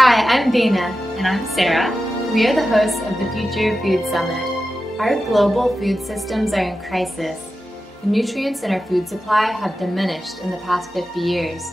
Hi, I'm Dana. And I'm Sarah. We are the hosts of the Future Food Summit. Our global food systems are in crisis. The nutrients in our food supply have diminished in the past 50 years,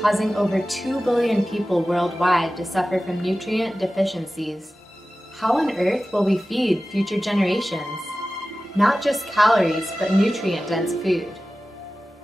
causing over 2 billion people worldwide to suffer from nutrient deficiencies. How on earth will we feed future generations? Not just calories, but nutrient-dense food.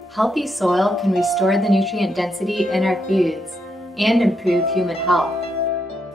Healthy soil can restore the nutrient density in our foods and improve human health.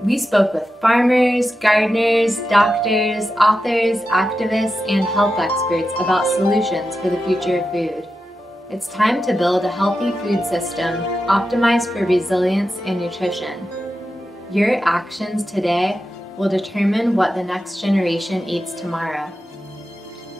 We spoke with farmers, gardeners, doctors, authors, activists, and health experts about solutions for the future of food. It's time to build a healthy food system optimized for resilience and nutrition. Your actions today will determine what the next generation eats tomorrow.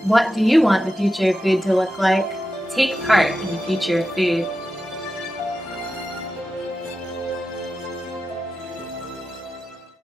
What do you want the future of food to look like? Take part in the future of food.